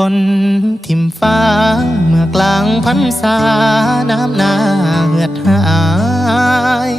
ฝนทิมฟ้าเมื่อกลางพรรษาน้ำนาเหือดหาย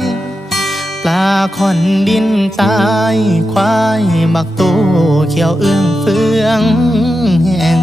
ปลาคอนดินตายควายบักตูเขียวเอื้องเฟืองแห่ง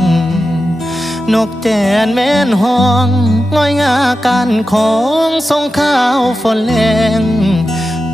นกแจนแม่นห้องง่อยงาการของสงข้าวฝนแรง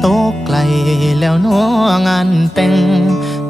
ตกไกลแล้วน้องานแต่ง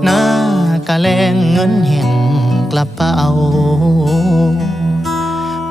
หน้ากะแลงเงินแห่ง กระเป๋า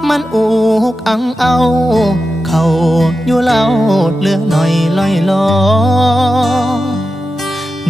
มันอุกอังเอา เขาอยู่เล่าเลือหน่อยลอยลอ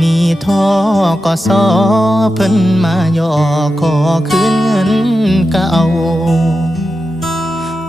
นี่ท่อก็ซอเพิ่นมาย่อขอคืนเงินเก่า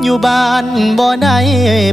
อยู่บ้านบ่ได้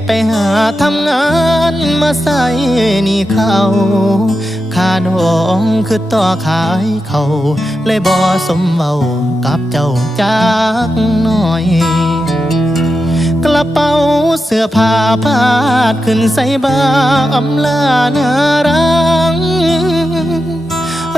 ไปหาทำงานมาใส่นี่เขาาดองคือต่อขายเขาเลยบ่สมเว้ากับเจ้าจากหน่อย กระเป๋าเสื้อผ้าพาดขึ้นใส่บาอำลาหนารัง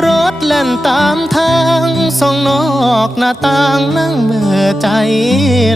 รถแล่นตามทางส่องนอกหน้าต่างนั่งเมื่อใจ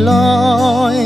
ลอย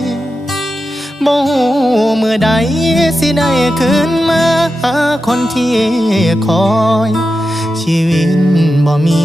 บ่หูเมื่อใดสิได้คืนมาหาคนที่คอย ชีวิตบ่มี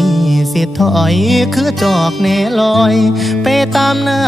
สิถอยคือจอกเนลอย ไปตามน้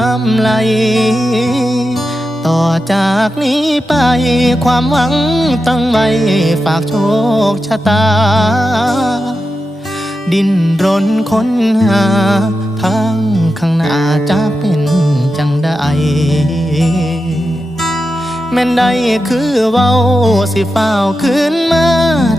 ำไหลต่อจากนี้ไปความหวังตั้งไว้ฝากโชคชะตา ดิ้นรนค้นหาทาง แม่นได้คือเว้าสิฝ้าวคืนมา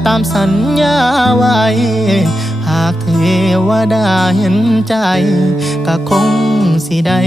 ตามสัญญาไว้ หากเทวดาเห็นใจ ก็คงสิได้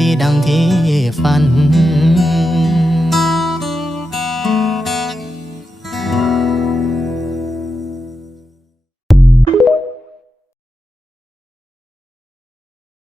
ดีดังที่ฝัน